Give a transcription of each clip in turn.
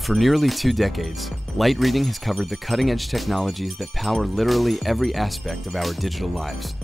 For nearly two decades, Light Reading has covered the cutting edge technologies that power literally every aspect of our digital lives.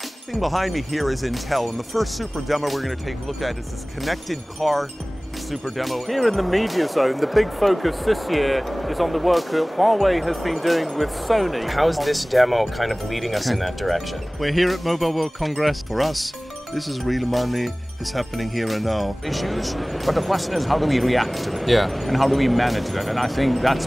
The thing behind me here is Intel, and the first super demo we're going to take a look at is this connected car super demo. Here in the media zone, the big focus this year is on the work that Huawei has been doing with Sony. How's this demo kind of leading us in that direction? We're here at Mobile World Congress. For us, this is real money. It's happening here and now. issues, but the question is how do we react to it? Yeah. And how do we manage that? And I think that's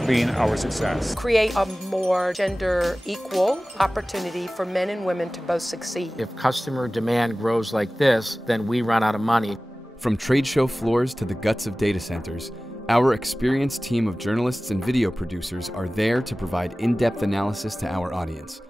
been our success. create a more gender equal opportunity for men and women to both succeed. If customer demand grows like this, then we run out of money. From trade show floors to the guts of data centers, our experienced team of journalists and video producers are there to provide in depth analysis to our audience.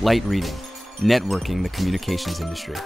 Light Reading, networking the communications industry.